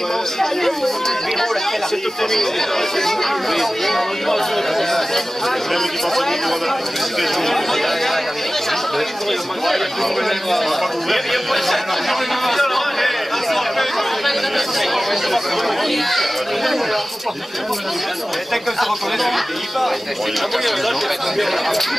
Vous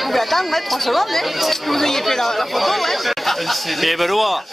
pouvez attendre, mettre 3 secondes, hein que vous ayez fait la, la photo, ouais. Et Benoît,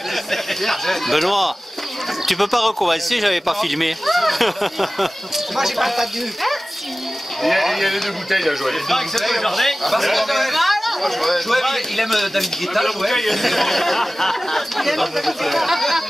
Benoît, tu peux pas recommencer, j'avais pas filmé. Moi, j'ai pas entendu. Il y, a, il y a les deux bouteilles à jouer. Que Joël, Joël, il, il aime David Guetta, Joël.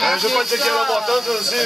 Euh, je pense qu'il y a l'importance aussi.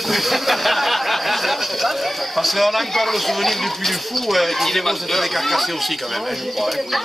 Parce qu'on a encore le souvenir du Puy du Fou, euh, il est c'était des carcassés aussi quand même, hein, je crois. hein.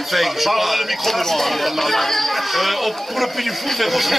Enfin, je sais pas. le micro de euh, Pour le Puy du Fou, c'est aussi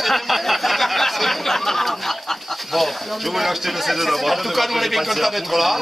Bon, je vais acheter le CD d'abord. En tout cas, nous on est bien contents d'être là.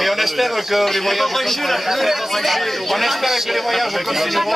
Et on espère que les voyages. On espère que les voyages continueront.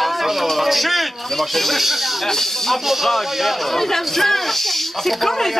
C'est comme les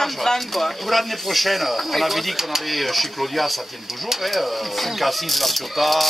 quoi. Pour l'année prochaine, on avait dit qu'on allait chez Claudia, ça tient toujours, hein, Cassis, La Ciotat.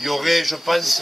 Il y aurait, je pense,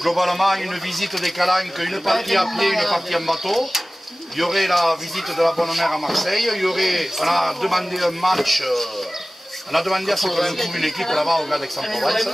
globalement une visite des Calanques, une partie à pied, une partie en bateau. Il y aurait la visite de la Bonne Mère à Marseille. Il y aurait, on a demandé un match, on a demandé à ce qu'on trouve une équipe là-bas au Gard d'Aix-en-Provence.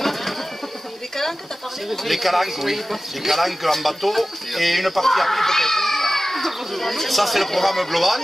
Les câlins que t'as parlé Les calanques, oui. Les calanques en bateau et une partie à pied peut-être. Ça, c'est le programme global.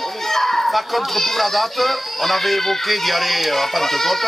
Par contre, pour la date, on avait évoqué d'y aller à Pentecôte.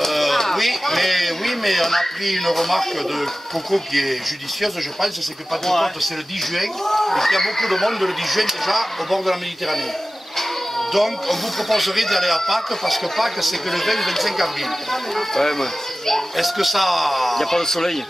Euh, oui, mais, oui, mais on a pris une remarque de Coco qui est judicieuse, je pense, c'est que Pentecôte, c'est le 10 juin, et qu'il y a beaucoup de monde le 10 juin déjà au bord de la Méditerranée. Donc, on vous proposerait d'y aller à Pâques, parce que Pâques, c'est que le 20 ou 25 avril. Ouais, moi. Est-ce que ça... Il n'y a pas de soleil?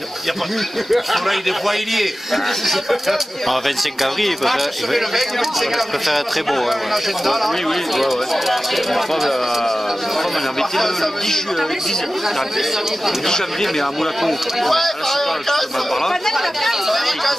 Il n'y a pas le soleil des il y est. En 25 avril, il peut faire, ce serait le 20 ou 25 il peut faire très beau. hein, ouais. Oui, oui, ouais, ouais. Ma femme, euh, ma femme, elle a invité le 10 juillet, le 10, le 10 janvier, mais à Monaco. À la pas par là.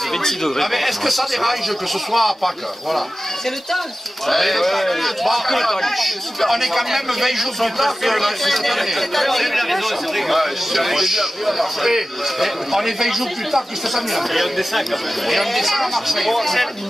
C'est 26 degrés. Ah, mais est-ce que ça dérange que ce soit à Pâques? Voilà. C'est le temps. Bon, on est quand même 20 jours plus tard que cette année. Et- et On est 20 jours plus tard que cette année. Et on descend à Marseille.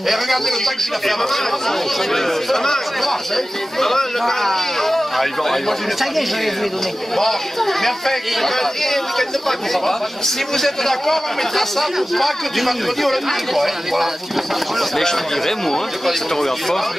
Et regardez le temps qu'il a fait à Marseille. Ça Ah. Ça y est, je vais vous les donner. Bon, mais enfin, si vous êtes d'accord, on mettra ça pour Pâques du vendredi au lundi. Quoi, hein. Voilà. Mais je te dirais, moi, hein, si tu regardes pas.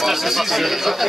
Non,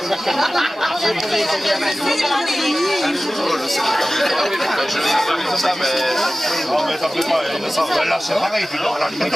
là c'est pareil, tu dois à la limite.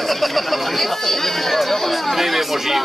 Oui, mais moi j'y vais.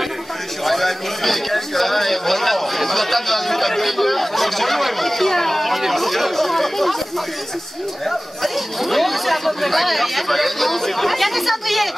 Il y a des cendriers.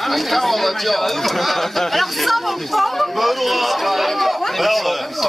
Alors, ça, mon pauvre.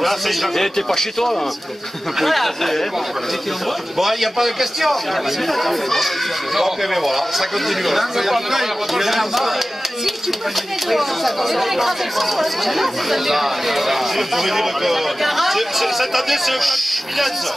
Là, c'est. Eh, t'es pas chez toi, là. Bon, il n'y a pas de question. Ok, mais voilà, ça continue. Si, tu peux de cette année, c'est le finance.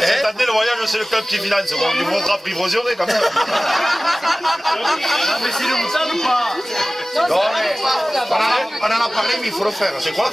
Cette année, le voyage, c'est le club qui finance. Bon, il faudra quand même. Mais c'est le moutarde ou pas Non, mais on, a, on en a parlé, mais il faut le faire. C'est quoi?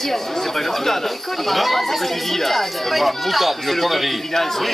Qu'est-ce que tu dis là Boutade, une connerie. Oui,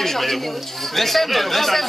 mais, Récem, récem.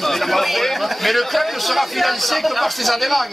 mais le club ne sera financé que par ses adhérents. hein.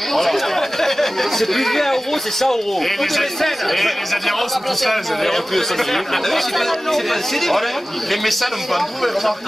C'est plus 20 euros, c'est 100 euros. Et les, adhérents sont tous là. les adhérents. Ah oui, c'est pas un CD. Les mécènes, on peut en trouver. remarque.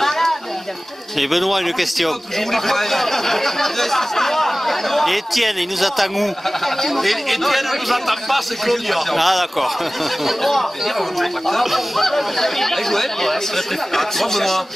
Et Benoît, une question. Et Étienne, il nous attend où Et Étienne ne nous attend pas, c'est Claudia. Ah, d'accord. Allez, Joël, prends-moi.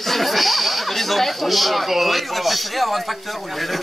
Raison. Oui, on aurait préféré avoir un facteur. au lieu de-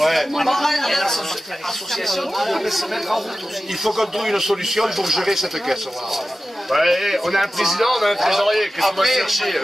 Ouais. Il faut qu'on trouve une solution pour gérer cette caisse. voilà. Ouais, On a un président, on a un trésorier, qu'est-ce qu'on va chercher?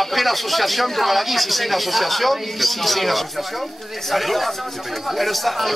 Après l'association, comme on l'a dit, si c'est une association, si c'est une association, elle,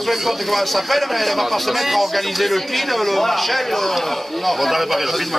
peu importe comment elle s'appelle, mais elle ne va pas se mettre à organiser le PIN, le machin, le... Non. On a réparé le film.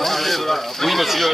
Oui, monsieur.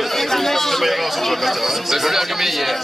Je l'ai allumé hier.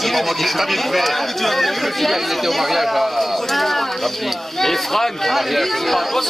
Il était au mariage à. Et Franck,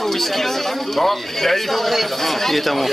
au whisky il y a eu. Il est à moi.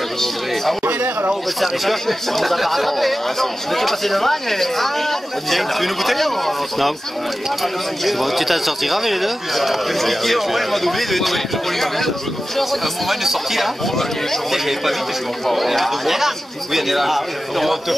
Une bouteille Non. C'est bon, tu t'en sortiras avec les deux Un moment de sortie là J'avais pas vu, je comprends. Oui, elle est là. Non, te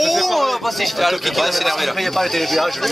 pas. J'étais là, le va s'énerver là. Il n'y a pas le télépéage, lui.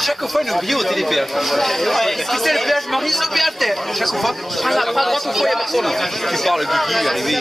Chaque fois, il oublie au télépéage. C'était le le péage terre. Chaque fois, à droite ou fois, il n'y a personne. Tu parles, Guigui, arrivé.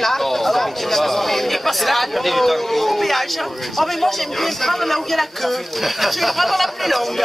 C'est là, au péage. Oh, mais moi j'aime bien prendre là où il y a la queue. Je vais prendre la plus longue.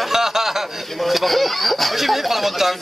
C'est pas faux. Moi, j'aime bien prendre la montagne.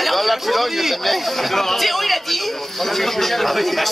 Alors, La plus longue. Théo il a dit. Matin il a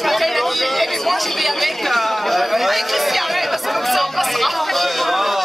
dit, eh moi je vais avec, euh, avec Christian, hein, parce que comme ça on passera.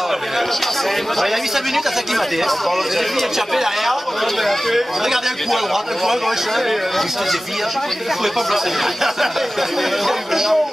Il a mis 5 minutes à s'acclimater. Hein. Les filles échappées derrière. Regardez un coup à droite, un coup à gauche. Je ne pouvais pas placer.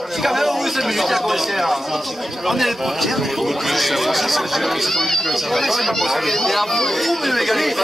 C'est quand même au bout de 5 minutes, il a commencé à. On est le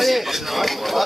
est. Ah,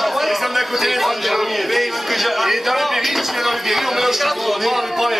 d'à côté les femmes de Et dans le péril, tu viens dans le péril, on mélange tout. On ne pas les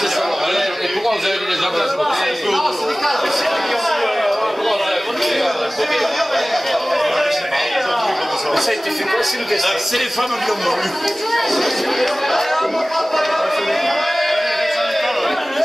C'est ça. Et pourquoi vous avez mis les hommes là Ça a été fait quoi C'est le dessin. C'est les femmes qui l'ont voulu.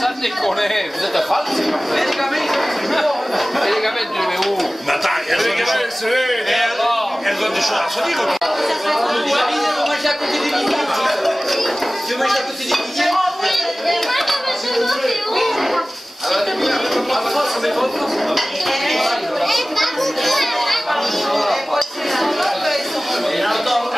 Ça déconne, vous êtes à France Et les gamins? Et les gamins, tu les mets où? Mais attends, elles ont des choses- elles ont des choses à se dire. À côté des manges à côté des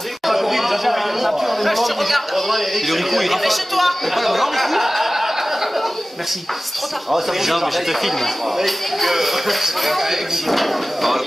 billets Je te regarde. Dépêche-toi. Merci. C'est trop tard. Oh, ça Non, mais je te filme. On le.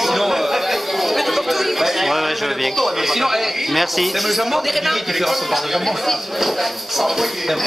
Sinon, Ouais, ouais, je veux bien. sinon, eh, Merci. t'aimes le jambon qui jambon.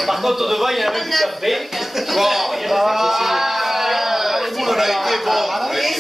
Par contre, devant, il y a un café. On a été bon.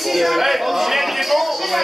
Il a été bon. Et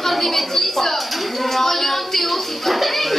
prendre des bêtises. Voyons Théo, s'il te plaît.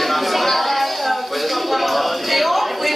Théo Oui, je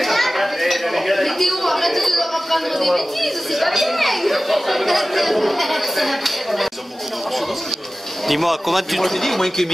vais Mais Théo, arrête de leur apprendre des bêtises, c'est pas bien. Dis-moi, comment tu,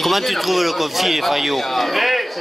comment tu trouves le confit, les faillots? Eh,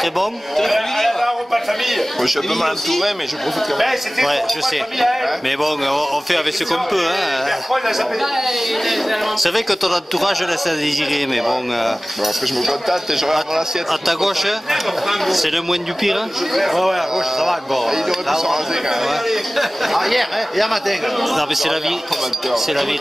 Très bon? Un repas de famille. Moi, je suis un peu mal entouré, mais je profite quand même. Ben, c'était Ouais, je sais. famille. Mais bon, on on fait avec ce qu'on peut. Hein. Zappé. C'est vrai que ton entourage laisse à désirer, mais bon, euh, Bon, après, je me contente et je regarde mon assiette. à ta gauche, hein, c'est le moins du pire. hein. Ouais, ouais, à gauche, ça va, bon. Il aurait pu se raser quand même. Ah, hier, hein, hier matin. Non, mais c'est la vie. C'est la vie.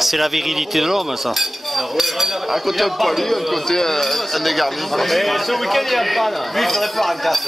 C'est la virilité de l'homme, ça. Un côté un poilu, un côté euh, un dégarni. Ce week-end, il y a pas, là. Lui, il ferait peur en casse.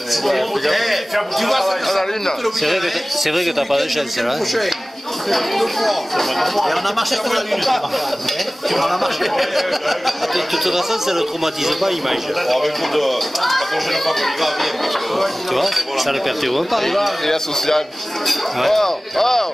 Tu vois, À la lune. C'est vrai que t'as- pas de chance, là. Et on a marché sur la lune. On a marché. De toute façon, ça ne le traumatise pas, il mange. Parce que Tu vois, ça ne le perturbe pas. Il est social. Oh, oh.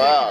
Ah,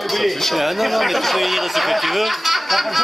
Ah, non, non, mais tu peux dire ce que tu veux.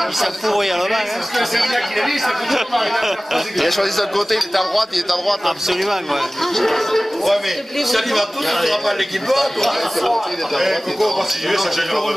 Il s'en fout royalement. hein. c'est le gars qui l'a dit, ça coûte pas. Il a choisi son côté, il est à droite, il est à droite. Absolument, ouais. Ouais, mais ça lui va tout, tu n'auras pas l'équipe A, toi. Eh, Coco, on va veux, ça change chose.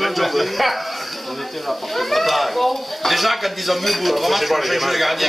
Déjà, quand ils ont mis bout, comment tu vas changer le gardien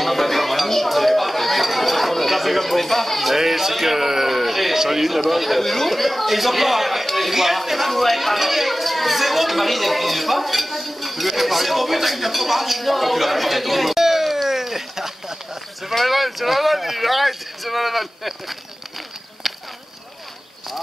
Eh, c'est que. J'en ai une là-bas. Et ils ont pas. Zéro Marie n'existe pas. Zéro but avec notre match. C'est pas la vanne, c'est pas la vanne, arrête, c'est pas la vanne.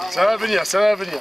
Ça va venir, ça va venir.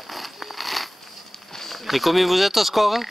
Et combien vous êtes au score hein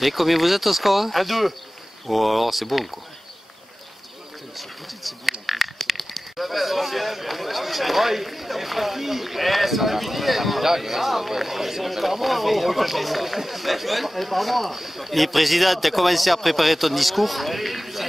Et combien vous êtes au score hein Un, deux. Oh, alors c'est bon, quoi. Et président, tu as commencé à préparer ton discours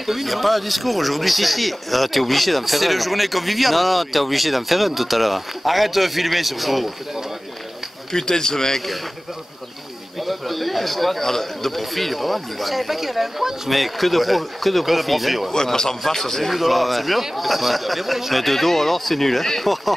Il n'y a pas un discours aujourd'hui. Si, si, tu es obligé d'en faire C'est un. la journée conviviale. Non, non, tu es obligé d'en faire un tout à l'heure. Arrête de filmer surtout. Putain, ce mec. Ah, de profil, il est pas mal. ouais. Je savais pas qu'il avait un coin. Mais que de, pro- que de profil. hein. Ouais, passe en face, c'est mieux de Ouais, là, ouais. c'est bien. Ouais. Mais de dos, alors, c'est nul. Hein.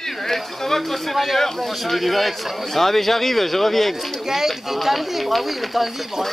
ah, mais j'arrive, je reviens. Le gars, il était temps libre. Ah oui, le temps libre.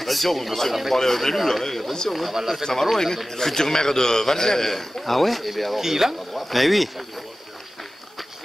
Attention, monsieur, vous parlez d'un élu là, attention. hein. Ça va loin. hein. Futur maire de Valzem. Ah ouais Qui y va Mais oui.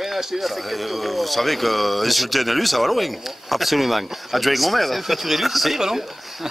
Euh, Vous savez que insulter un élu, ça va loin. Absolument. Adjoint au maire. hein. Futur élu, c'est non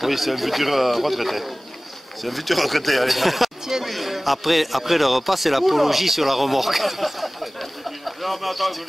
Oui, c'est un futur euh, retraité. C'est un futur retraité, allez. Après, après le repas, c'est l'apologie sur la remorque. Non, mais attends, je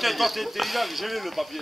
Tiens, toi, t'es intelligent, j'ai lu le papier.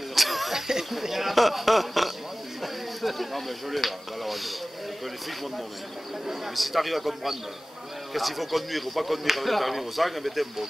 Non, mais je l'ai là. Donc, les flics vont te nommer. Mais si t'arrives à comprendre, qu'est-ce qu'il faut conduire ou pas conduire avec le permis au sac, mais t'es un bon.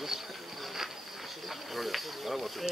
Voiture.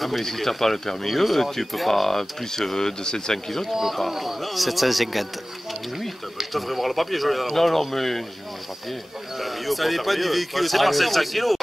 Ah, mais si t'as pas le permis E, tu peux pas plus euh, de 700 kilos, tu peux pas. 750. Je devrais voir le papier, je l'ai dans la voiture. Non, non, mais je me rappelle. Ça dépend du véhicule, c'est par 700 kilos.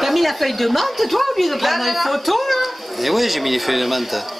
T'as mis la feuille de menthe, toi, au lieu de prendre une photo, là Et oui, j'ai mis les feuilles de menthe. Mais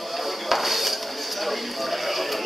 ça, c'est de chantilly, mais t'affole pas,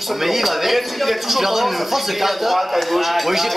chier. Mais il m'avait, je leur donne une force de carte. Oui, j'ai fait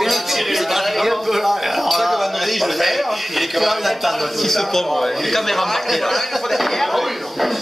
un peu là. Alors là, que vendredi, je le fais. Il est quand même l'attendre. Il se pompe, ouais. Les caméras marquées là.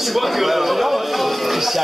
Tu vois que. Christian.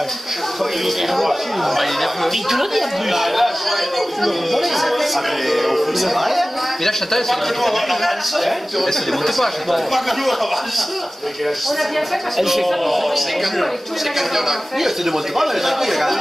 Il est nerveux. Il te le dit en plus. C'est pareil. Mais là, Chantal, elle se démonte- elle se démonte pas, Chantal. Elle fait Oui, elle se demande pas, mais elle est regarde.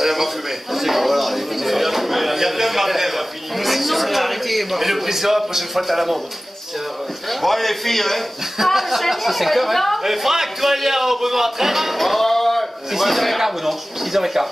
Elle va fumer. Il y a plein de. Et le président, la prochaine fois, t'as la monde. Bon, allez, les filles, hein. C'est 5 heures, hein Eh, Franck, tu vas aller au Benoît Trèves C'est 6h15, ou non 6h15.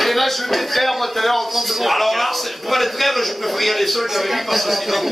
Et les matchs, je vais mettre moi tout à l'heure en compte de Alors là, pour les trêves, je préfère y aller seul qu'avec lui parce que sinon.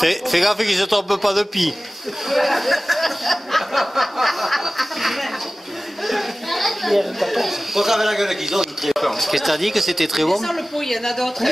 Fais, fais gaffe qu'il se trompe pas de pi. Quand t'avais la gueule qu'ils ont, ils. Qu'est-ce que t'as dit que c'était très bon? Sans le pot, il y en a d'autres. Quand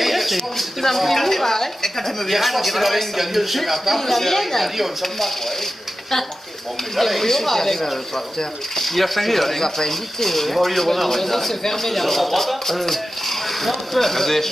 tu me verras, je dirai la ligne gagnée ce matin, c'est la dit on s'en là, il Il a changé là. Il va pas inviter. Bon, lui, le renard. C'est fermé là. Regardez.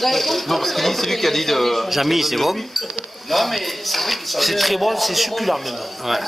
Non, parce qu'il dit, c'est lui qui a dit de. Jamy, c'est bon Non, mais c'est très bon, c'est succulent même. Ouais.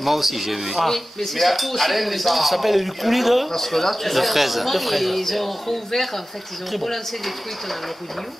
Moi aussi, j'ai vu. Ah, Mais c'est surtout aussi. ça s'appelle du coulis de Parce que là, tu De fraises. Ils ont rouvert, en fait, ils ont relancé des trucs dans le rue Lyon.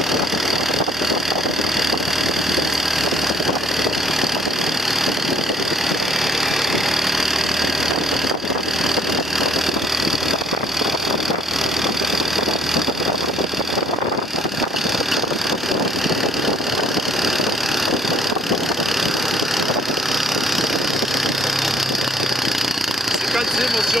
C'est quand c'est émotion.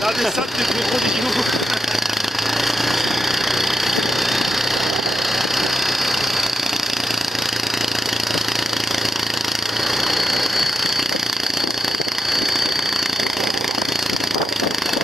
Là, les sacs, tu fais trop d'igloo.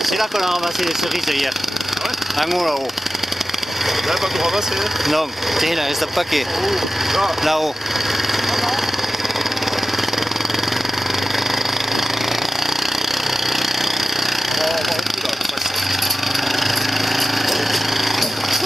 C'est là qu'on a ramassé les cerises hier. Ah Un haut là-haut. Là, pas tout ramasser. Non, tiens, il en reste un paquet. Là-haut.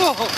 Oh.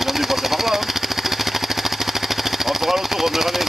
Ils ont dû passer par là. Hein. On fera le tour, on verra bien.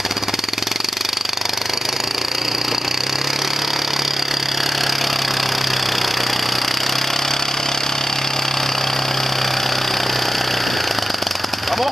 Ah bon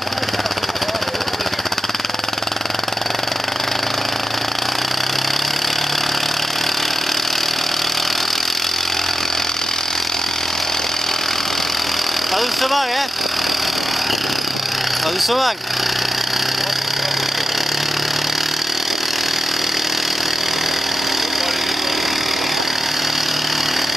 Pas doucement, hein Pas.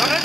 Arrête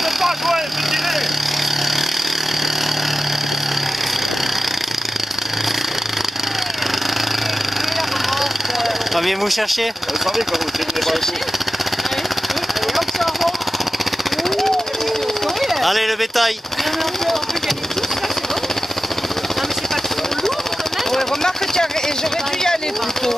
vient vous chercher Vous savez quand vous terminez le coup. Allez, le bétail Ouais, remarque que tu as- et j'aurais dû y aller plutôt. Ouais,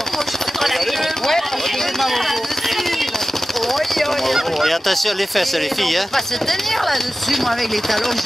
que. Et attention les fesses, les filles. Hein. On va pas se tenir là-dessus, moi avec les talons, je Et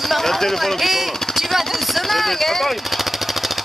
sonne. tu vas doucement, hein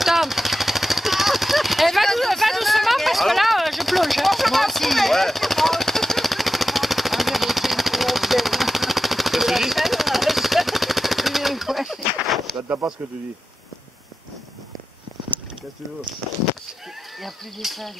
Tom. Eh, va, dou- va doucement parce que là, euh, je plonge. Moi aussi. Ouais. Qu'est-ce que tu dis Ça te pas ce que tu dis. Qu'est-ce que tu veux? Il n'y a plus d'essence.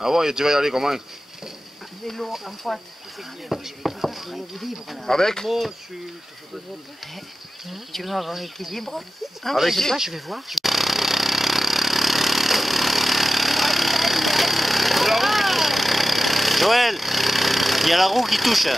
Ah bon, et tu vas y aller comment? Vélo en pointe. Avec? Tu veux avoir l'équilibre? Avec Je sais qui? pas, je vais voir. Joël, il y a la roue qui touche. Il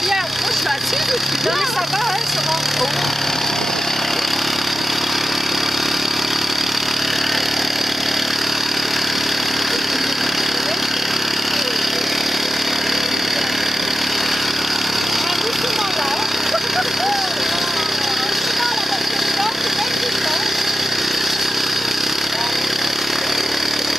e much la dessus je suis dans les hein,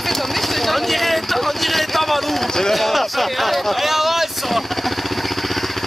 fais tomber, je te On dirait, avance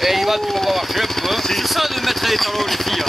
Eh, un peu, hein C'est ça de mettre les talons, les filles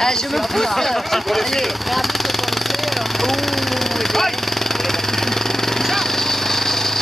Ah, je me pousse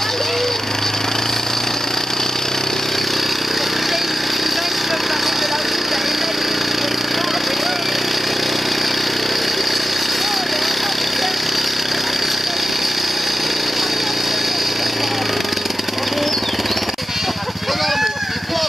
Allez,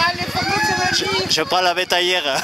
Allez, faut que tu me dises. Je prends la bétaillère.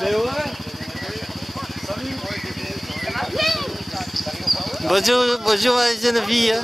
Bonjour. Bonjour, bonjour les jeunes filles.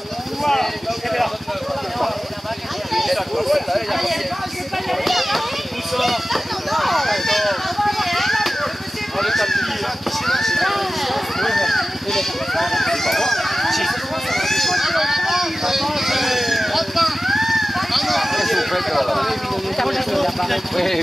Oui,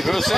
je le sais.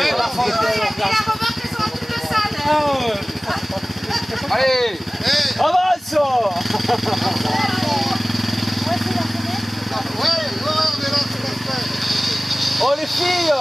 Allez Avance Oh les filles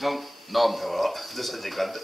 Non, non. Voilà, 250.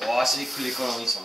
Bon, c'est les, les conneries, ça.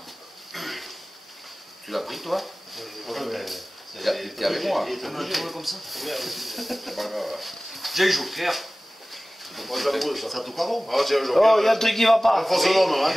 Tu l'as pris, toi T'es avec moi comme ça. J'ai joué clair. Ça tout pas bon Ah, Oh, il y a un truc qui va pas. Hein.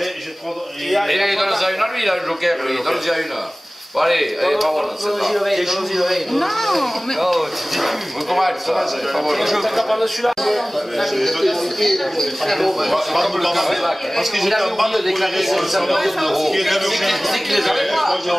Et allez, donne-en une à lui, là, le joker. lui, Donne-en une. Bon, allez, allez, parole, c'est ça. Non, mais. Oh, tu dis ça, c'est pas bon. Pas de celui-là Parce que j'étais en bas de déclaré 500 millions d'euros. C'est qui les a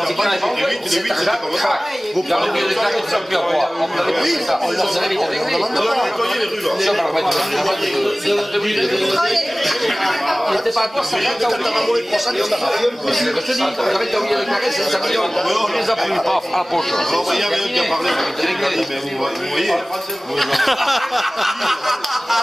C'est qui les a C'est un crack. Il a oublié de déclarer 500 millions d'euros. On peut aller ça. Ça serait vite avec lui. Ça va le mettre de Il n'était pas à toi, ça va t'as oublié. Je te dis, quand t'as oublié de déclarer 500 millions, tu les as pris, paf, à poche. Il y avait un qui a parlé, mais vous vous voyez,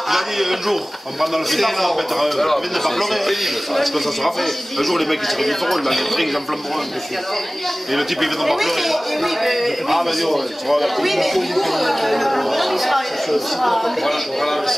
il a dit un jour, on prend dans le cinéma, on va mettre un, ne pas pleurer, parce que ça sera fait. Un jour, les mecs, ils se réuniront, ils mettent un drink, ils en flamberont un dessus. Et le type, il vient de pas pleurer. mais. Oui, mais. Ah, vas-y, ouais, tu vois, Oui, mais du coup, euh, il sera-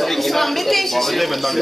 il embêté. Il sera on maintenant les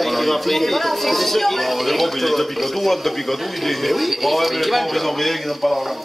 c'est sûr. Les robes, il est tapis là, tapis cadeau, il est... Ouais, mais les pauvres, ils ont rien, ils n'ont pas d'argent.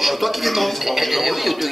C'est toi qui viens de Eh oui, tu.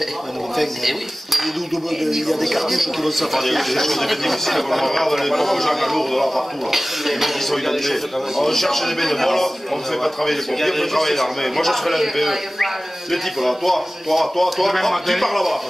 Eh oui. Il y a des cartouches qui vont se Enfin, il y a des choses difficiles, quand on regarde les pauvres gens à Lourdes, là, partout, là. Les mecs, ils sont inondés. On cherche des bénévoles, on ne fait pas travailler les pompiers, on fait travailler l'armée. Moi, je serai la NPE. Le type, là, toi, toi, toi, toi, tu pars là-bas.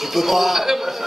Tu peux pas.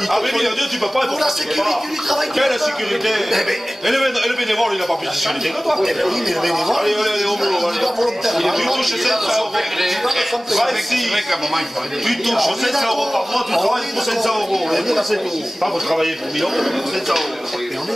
Ah, mais bien Dieu, tu peux pas. il Pour la tu sécurité pas. du travail. Quelle sécurité Et le béné- et le bénévole, il n'a pas plus de sécurité que toi. Eh oui, mais le bénévole, Allez, allez, allez, au boulot, il va volontaire. Tu touches 700 euros. Ouais, si. Tu touches 700 euros par mois, tu travailles pour 700 euros. Pas pour travailler pour 1000 euros, mais pour 700 euros.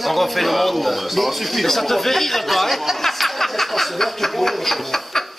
On refait le monde. Ça va suffire. Ça te fait rire, toi,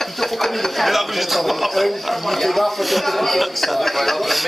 Il te faut combien de temps Et là,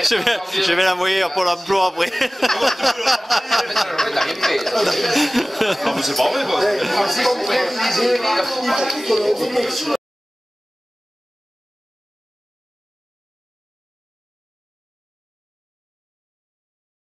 je vais, je vais l'envoyer à Pôle emploi après. Non, mais c'est pas vrai, quoi.